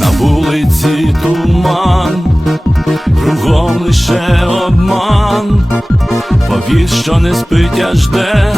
На вулиці туман, кругом лише обман, повір, що не спить, а жде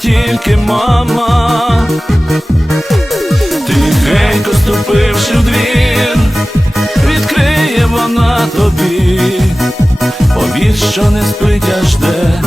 тільки мама, тихенько ступивши в двір, відкриє вона тобі, повір, що не спить, а жде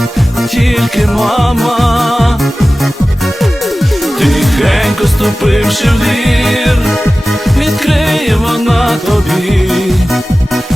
тільки мама, ступивши в двір, відкриє вона тобі,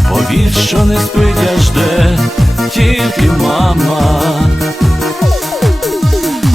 повір, що не спить, а жде тільки мама.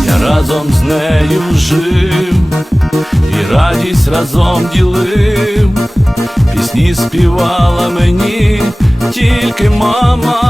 Я разом з нею жив і радість разом ділив, пісні співала мені тільки мама.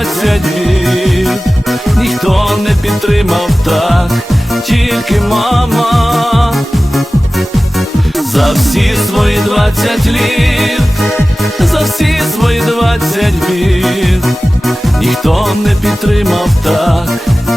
Двадцять літ, ніхто не підтримав так, тільки мама. За всі свої двадцять літ, за всі свої двадцять бід, ніхто не підтримав так,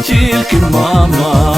тільки мама.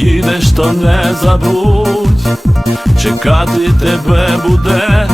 Поїдеш, то не забудь, чекати тебе буде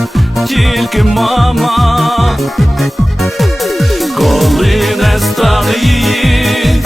тільки мама, коли не стане її,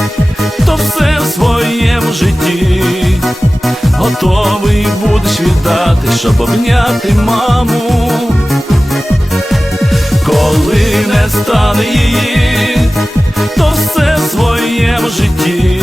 то все в своєму житті. Готовий будеш віддати, щоб обняти маму, коли не стане її, то все в своєму житті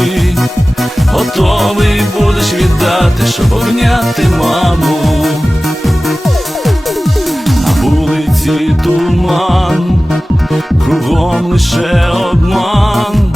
готовий будеш віддати, щоб обняти маму. На вулиці туман, кругом лише обман,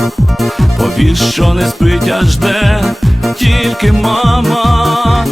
повір, що не спить, а жде тільки мама,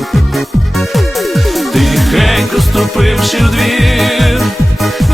тихенько ступивши в двір,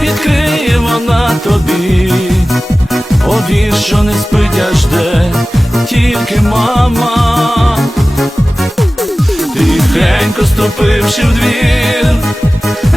відкриє вона тобі, повір, що не спить, а жде тільки мама, тихенько ступивши в двір,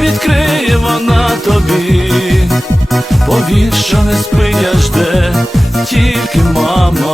відкриє вона тобі, повір, що не спить, а жде тільки мама.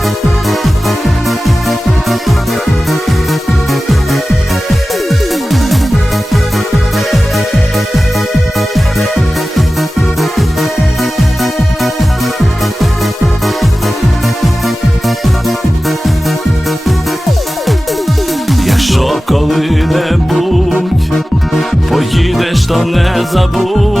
Не забудь,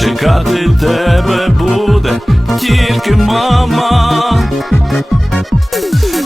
чекати тебе буде тільки мама,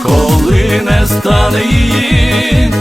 коли не стане її,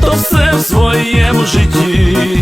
то все в своєму житті.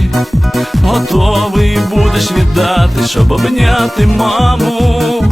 Готовий будеш віддати, щоб обняти маму,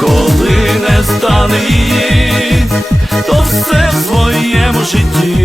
коли не стане її, то все в своєму житті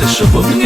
готовий будеш віддати, щоб обняти